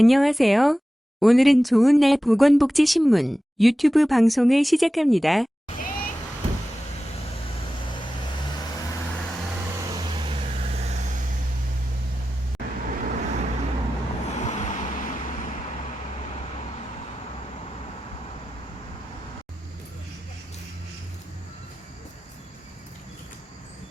안녕하세요. 오늘은 좋은 날 보건복지신문 유튜브 방송을 시작합니다.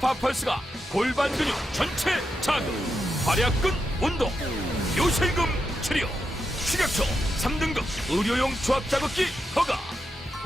파펄스가 골반 근육 전체 자극, 활약근 운동, 요실금 치료, 식약처 3등급 의료용 조합 자극기 허가,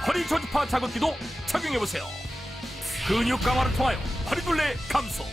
허리 저주파 자극기도 착용해보세요. 근육 강화를 통하여 허리둘레 감소,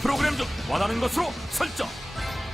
프로그램 중 원하는 것으로 설정,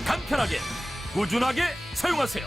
간편하게, 꾸준하게 사용하세요.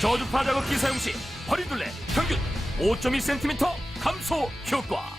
저주파 자극기 사용 시 허리둘레 평균 5.2cm 감소 효과.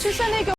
출산의 경우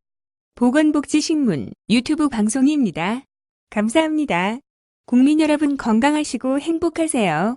보건복지신문 유튜브 방송입니다. 감사합니다. 국민 여러분 건강하시고 행복하세요.